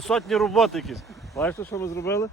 Сотні робот якісь. Бачите, що ми зробили?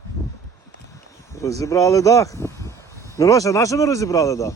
Розібрали дах. Мироша, на що ми розібрали дах?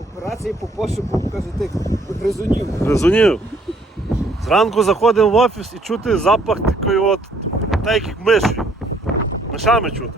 Операції по пошуку, каже, тих гризунів. Гризунів. Зранку заходимо в офіс і чути запах такої от, так як миші. Мишами чути.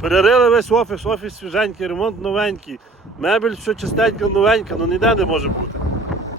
Перерили весь офіс, офіс свіженький, ремонт новенький, мебель все чистенька, новенька, ну ніде не може бути.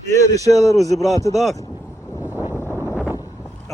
І вирішили розібрати дах.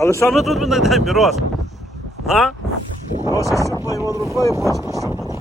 Але що ми тут ми знайдемо, Мірос? А? Мироша щупає вон рукою, хоче щупати.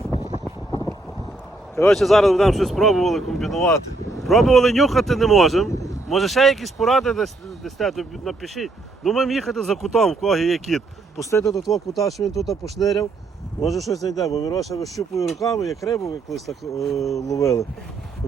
Коротше, зараз будемо щось пробували комбінувати. Пробували нюхати не можемо. Може ще якісь поради десь, десь те, то напишіть. Думаємо їхати за кутом, в кого є кіт. Пустити до того кута, що він тут пошниряв. Може щось знайде, бо Міроша вищупує руками, як рибу колись так е, ловили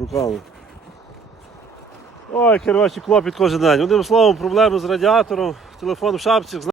руками. Ой, коротше, клопіт кожен день. Одним словом, проблеми з радіатором, телефон в шапці.